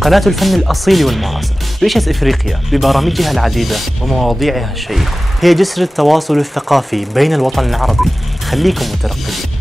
قناة الفن الأصيل والمعاصر ريشة إفريقيا ببرامجها العديدة ومواضيعها الشيقة. هي جسر التواصل الثقافي بين الوطن العربي. خليكم مترقبين.